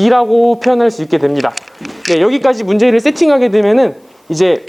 B라고 표현할 수 있게 됩니다. 네, 여기까지 문제를 세팅하게 되면은 이제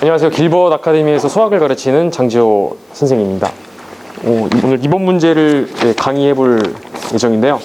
안녕하세요. 길버드 아카데미에서 수학을 가르치는 장지호 선생님입니다. 오, 오늘 이번 문제를 네, 강의해 볼 예정인데요.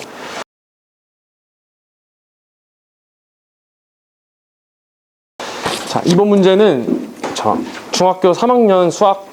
자, 이번 문제는 자, 중학교 3학년 수학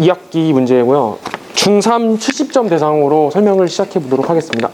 2학기 문제고요. 중3 70점 대상으로 설명을 시작해 보도록 하겠습니다.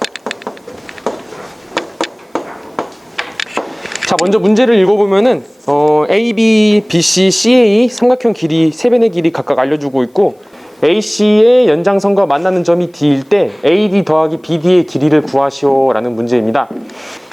자, 먼저 문제를 읽어보면은 어, A, B, B, C, CA 삼각형 길이 세 변의 길이 각각 알려주고 있고 AC의 연장선과 만나는 점이 D일 때 AD 더하기 BD의 길이를 구하시오라는 문제입니다.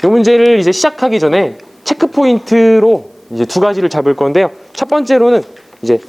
이 문제를 이제 시작하기 전에 체크 포인트로 이제 두 가지를 잡을 건데요. 첫 번째로는 이제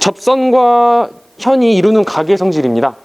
접선과 현이 이루는 각의 성질입니다.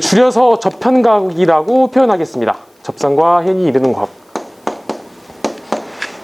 줄여서 접현각이라고 표현하겠습니다. 접선과 현이 이루는 각.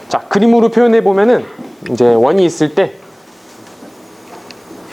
자, 그림으로 표현해 보면은 이제 원이 있을 때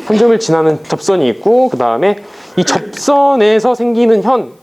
한 점을 지나는 접선이 있고 그 다음에 이 접선에서 생기는 현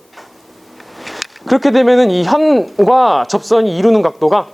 그렇게 되면은 이 현과 접선이 이루는 각도가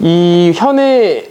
이 현에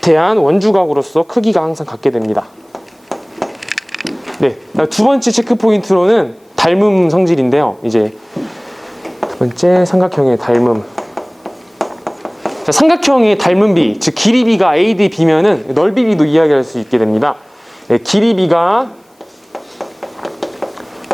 대한 원주각으로서 크기가 항상 같게 됩니다. 네, 두 번째 체크 포인트로는 닮음 성질인데요. 이제 두 번째 삼각형의 닮음. 자, 삼각형의 닮은 비, 즉 길이 비가 A, D, B면은 넓이 비도 이야기할 수 있게 됩니다. 네, 길이 비가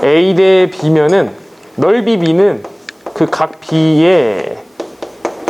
A 대 B면은 넓이 B는 그 각 B의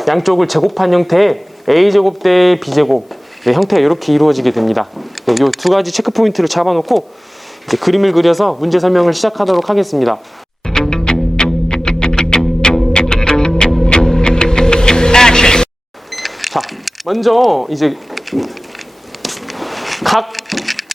양쪽을 제곱한 형태의 A 제곱 대 B 제곱 네, 형태가 이렇게 이루어지게 됩니다. 네, 이두 가지 체크 포인트를 잡아놓고 이제 그림을 그려서 문제 설명을 시작하도록 하겠습니다. 자, 먼저 이제 각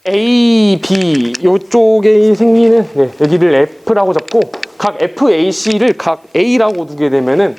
A, B 요쪽에 생기는 네, 여기를 F라고 잡고 각 FAC를 각 A라고 두게 되면은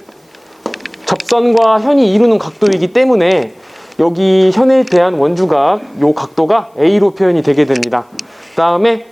접선과 현이 이루는 각도이기 때문에 여기 현에 대한 원주각 요 각도가 A로 표현이 되게 됩니다. 다음에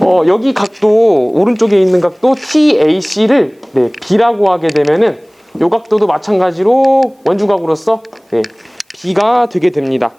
어, 여기 각도 오른쪽에 있는 각도 TAC를 네, B라고 하게 되면은 요 각도도 마찬가지로 원주각으로서 네, B가 되게 됩니다.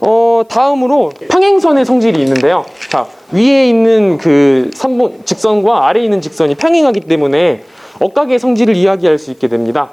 어, 다음으로 평행선의 성질이 있는데요. 자, 위에 있는 그 선분, 직선과 아래에 있는 직선이 평행하기 때문에 억각의 성질을 이야기할 수 있게 됩니다.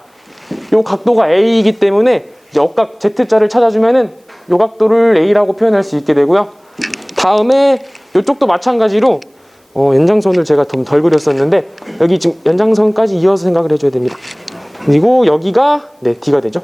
요 각도가 A이기 때문에 이제 억각 Z자를 찾아주면은 요 각도를 A라고 표현할 수 있게 되고요. 다음에 이쪽도 마찬가지로 어, 연장선을 제가 좀 덜 그렸었는데 여기 지금 연장선까지 이어서 생각을 해줘야 됩니다. 그리고 여기가 네 D가 되죠.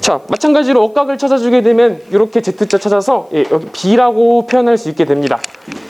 자 마찬가지로 억각을 찾아주게 되면 이렇게 Z자 찾아서 예, 여기 B라고 표현할 수 있게 됩니다.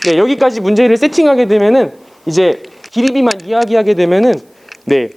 네 여기까지 문제를 세팅하게 되면은 이제 길이비만 이야기하게 되면은 네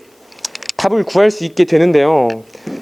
답을 구할 수 있게 되는데요.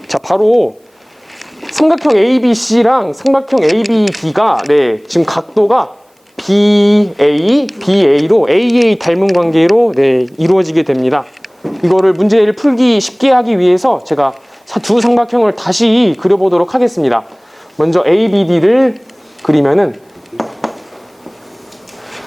자 바로 삼각형 ABC랑 삼각형 ABD가 네 지금 각도가 BA, BA로 AA 닮은 관계로 네 이루어지게 됩니다. 이거를 문제를 풀기 쉽게 하기 위해서 제가 두 삼각형을 다시 그려보도록 하겠습니다. 먼저 ABD를 그리면은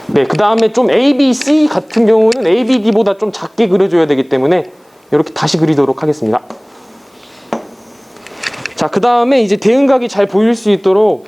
네, 그 다음에 좀 ABC 같은 경우는 ABD보다 좀 작게 그려줘야 되기 때문에 이렇게 다시 그리도록 하겠습니다. 자, 그 다음에 이제 대응각이 잘 보일 수 있도록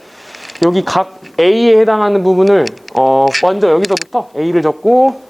여기 각 A에 해당하는 부분을 어, 먼저 여기서부터 A를 적고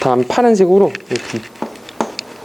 다음 파란색으로 이렇게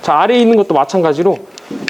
자 아래에 있는 것도 마찬가지로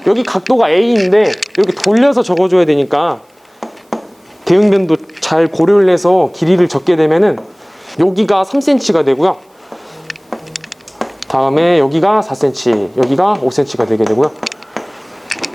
여기 각도가 A인데 이렇게 돌려서 적어줘야 되니까 대응변도 잘 고려를 해서 길이를 적게 되면은 여기가 3cm가 되고요. 다음에 여기가 4cm, 여기가 5cm가 되게 되고요.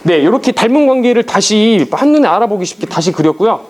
네, 이렇게 닮은 관계를 다시 한눈에 알아보기 쉽게 다시 그렸고요.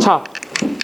자,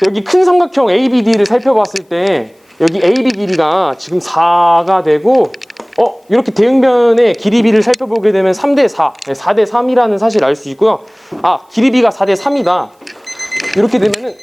여기 큰 삼각형 ABD를 살펴봤을 때 여기 AB 길이가 지금 4가 되고 어, 이렇게 대응변의 길이비를 살펴보게 되면 3대 4, 네, 4대 3이라는 사실을 알수 있고요. 아, 길이비가 4대 3이다. 이렇게 되면은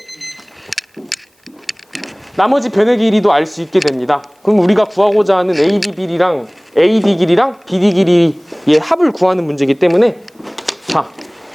나머지 변의 길이도 알 수 있게 됩니다. 그럼 우리가 구하고자 하는 AD 길이랑 AD 길이랑 BD 길이의 합을 구하는 문제이기 때문에 자,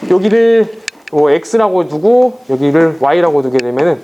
여기를 뭐 X라고 두고 여기를 Y라고 두게 되면은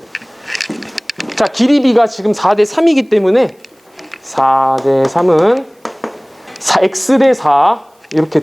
자, 길이 B가 지금 4대 3이기 때문에 4대 3은 4, x 대 4 이렇게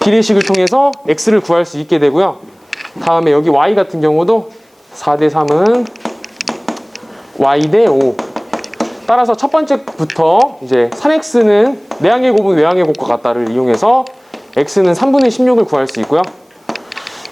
비례식을 통해서 x를 구할 수 있게 되고요. 다음에 여기 y 같은 경우도 4대 3은 y 대 5. 따라서 첫 번째부터 이제 3x는 내항의 곱은 외항의 곱과 같다를 이용해서 x는 3분의 16을 구할 수 있고요.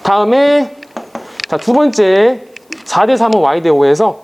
다음에 자, 두 번째 4 대 3은 y 대 5에서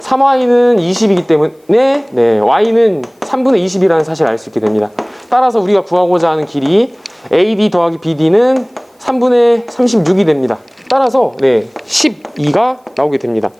3y는 20이기 때문에 네, y는 3분의 20이라는 사실을 알 수 있게 됩니다. 따라서 우리가 구하고자 하는 길이 AD 더하기 BD는 3분의 36이 됩니다. 따라서 네, 12가 나오게 됩니다.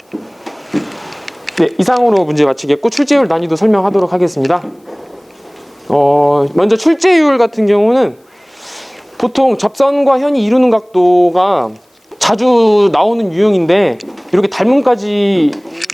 네, 이상으로 문제 마치겠고 출제율 난이도 설명하도록 하겠습니다. 어, 먼저 출제율 같은 경우는 보통 접선과 현이 이루는 각도가 자주 나오는 유형인데 이렇게 닮음까지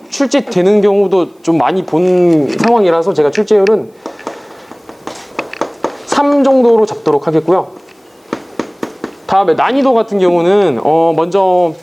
출제되는 경우도 좀 많이 본 상황이라서 제가 출제율은 3 정도로 잡도록 하겠고요. 다음에 난이도 같은 경우는 어 먼저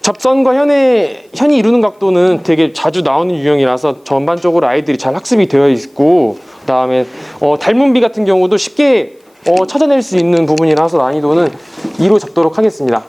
접선과 현의 현이 이루는 각도는 되게 자주 나오는 유형이라서 전반적으로 아이들이 잘 학습이 되어 있고 그다음에 어 닮은비 같은 경우도 쉽게 어 찾아낼 수 있는 부분이라서 난이도는 2로 잡도록 하겠습니다.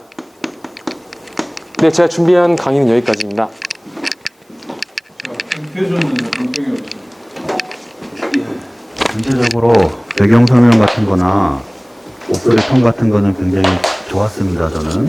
네, 제가 준비한 강의는 여기까지입니다. 전체적으로 배경 설명 같은 거나 목소리 톤 같은 거는 굉장히 좋았습니다, 저는.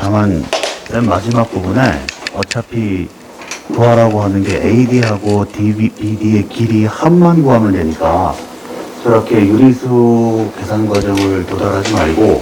다만, 맨 마지막 부분에 어차피 구하라고 하는 게 AD하고 BD의 길이 합만 구하면 되니까 저렇게 유리수 계산 과정을 도달하지 말고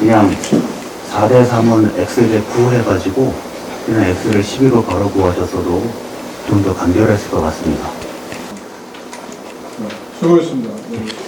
그냥 4대 3은 X에 9 해가지고 그냥 X를 12로 바로 구하셨어도 좀 더 간결했을 것 같습니다. 수고했습니다. 네.